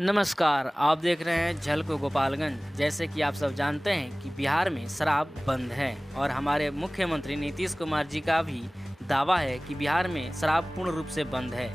नमस्कार, आप देख रहे हैं झलको गोपालगंज। जैसे कि आप सब जानते हैं कि बिहार में शराब बंद है और हमारे मुख्यमंत्री नीतीश कुमार जी का भी दावा है कि बिहार में शराब पूर्ण रूप से बंद है।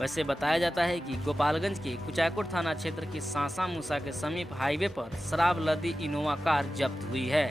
वैसे बताया जाता है कि गोपालगंज के कुचायकोट थाना क्षेत्र के सांसा मूसा के समीप हाईवे पर शराब लदी इनोवा कार जब्त हुई है।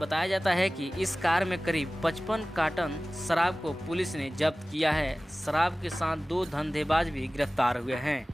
बताया जाता है कि इस कार में करीब 55 कार्टन शराब को पुलिस ने जब्त किया है। शराब के साथ दो धंधेबाज भी गिरफ़्तार हुए हैं।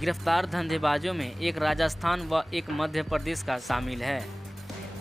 गिरफ़्तार धंधेबाजों में एक राजस्थान व एक मध्य प्रदेश का शामिल है।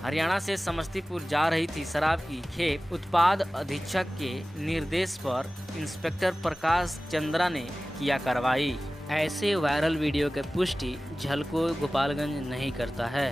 हरियाणा से समस्तीपुर जा रही थी शराब की खेप। उत्पाद अधीक्षक के निर्देश पर इंस्पेक्टर प्रकाश चंद्रा ने किया कार्रवाई। ऐसे वायरल वीडियो की पुष्टि झलको गोपालगंज नहीं करता है।